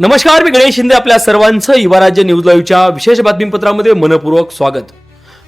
नमस्कार मी गणेश शिंदे आपल्या सर्वांचं युवा राज्य न्यूज लाईव्हच्या विशेष बातमीपत्रामध्ये मनपूर्वक स्वागत.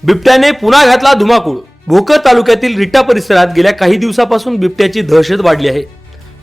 बिबट्याने पुन्हा घातला धुमाकूळ. भोकर तालुक्यातील रिट्टा परिसरात गेल्या काही दिवसापासून बिबट्याची दहशत वाढली आहे.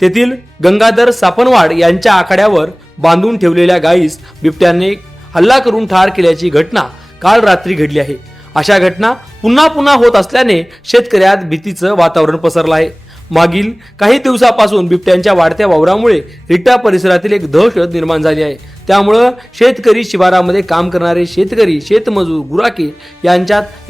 तेथील गंगाधर सापनवाड यांच्या आखाड्यावर बांधून ठेवलेल्या गायीस बिबट्याने हल्ला करून ठार केल्याची घटना काल रात्री घडली आहे. अशा घटना पुन्हा पुन्हा होत असल्याने शेतकऱ्यात भीतीचं वातावरण पसरलं आहे. मागील काही दिवसापासून बिबट्यांच्या वाढत्या वावरामुळे रिट्टा परिसरातील एक दहशत निर्माण झाली आहे. त्यामुळं शेतकरी शिवारामध्ये काम करणारे शेतकरी शेतमजूर गुराखी यांच्यात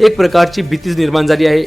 एक प्रकारची भीतीच निर्माण झाली आहे.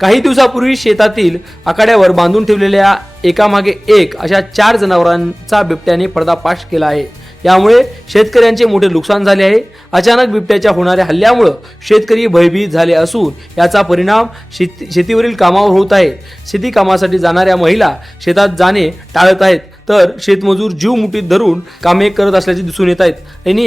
काही दिवसापूर्वी शेतातील आखाड्यावर बांधून ठेवलेल्या एकामागे एक अशा चार जनावरांचा बिबट्याने पर्दापाश केला आहे. यामुळे शेतकऱ्यांचे मोठे नुकसान झाले आहे. अचानक बिबट्याच्या होणाऱ्या हल्ल्यामुळं शेतकरी भयभीत झाले असून याचा परिणाम शेती शेतीवरील कामावर होत आहे. शेती कामासाठी जाणाऱ्या महिला शेतात जाणे टाळत आहेत. तर शेतमजूर जीव मुठीत धरून कामे करत असल्याचे दिसून येत आहेत. आणि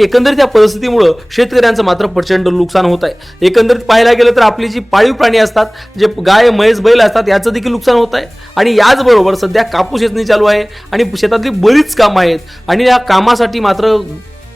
एकंदरीत या परिस्थितीमुळं शेतकऱ्यांचं मात्र प्रचंड नुकसान होत आहे. एकंदरीत पाहायला गेलं तर आपली जी पाळीव प्राणी असतात जे गाय म्हैस बैल असतात याचं देखील नुकसान होत आहे. आणि याचबरोबर सध्या कापूस येचणी चालू आहे आणि शेतातली बरीच कामं आहेत आणि या कामासाठी मात्र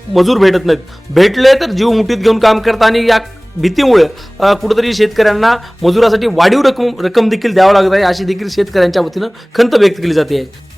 मजूर भेटत नाहीत. भेटले तर जीव मुठीत घेऊन काम करतात आणि या भीतीमुळे कुठेतरी शेतकऱ्यांना मजुरासाठी वाढीव रकम रक्कम देखील द्यावं लागत आहे अशी देखील शेतकऱ्यांच्या वतीनं खंत व्यक्त केली जाते. आहे